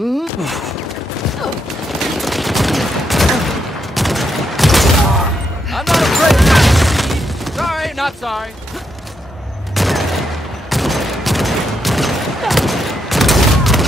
I'm not afraid. Of that. Sorry, not sorry.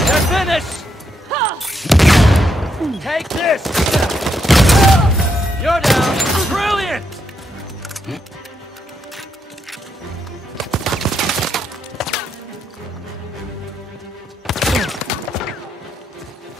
They're finished. Take this. You're down. Brilliant.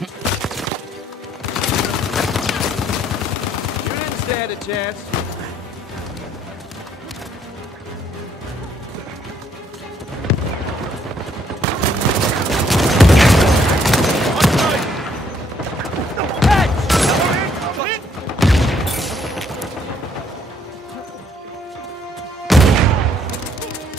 You didn't stand a chance.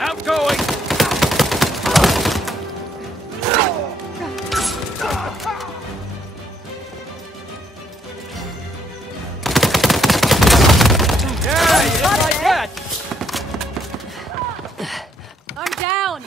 Outgoing!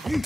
You're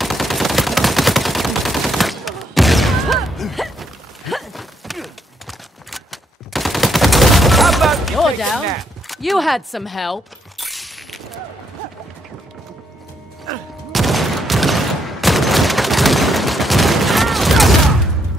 down. You had some help.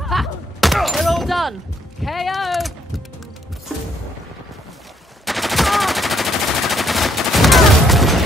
Ha! They're all done. KO.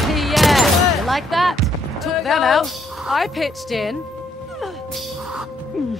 Yeah, you like that? Took them out. I pitched in. No, no.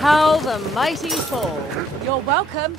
How the mighty fall. You're welcome.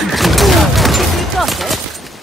If you got it,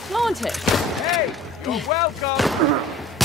flaunt it. Hey, you're welcome!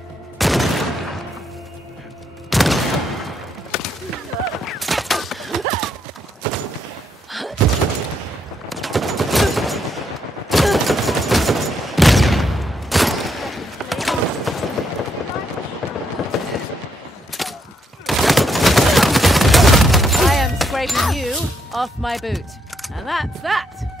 You off my boot. And that's that.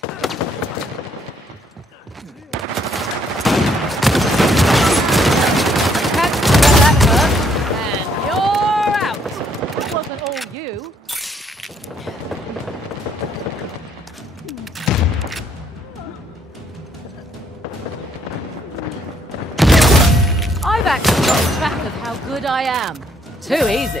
How good I am. Too easy.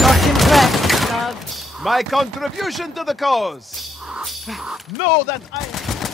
Not impressed, Doug. My contribution to the cause. Know that I.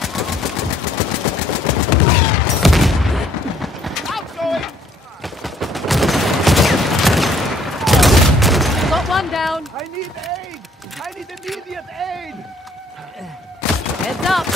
Heads up.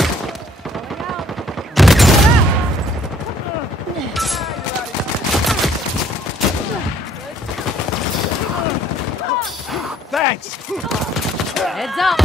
Thanks! Heads up.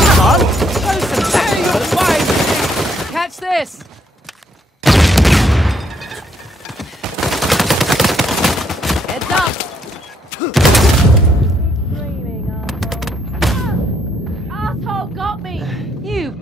Come on. Some back. Catch this. Heads up. Screaming, asshole. Asshole got me. You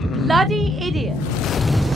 bloody idiot.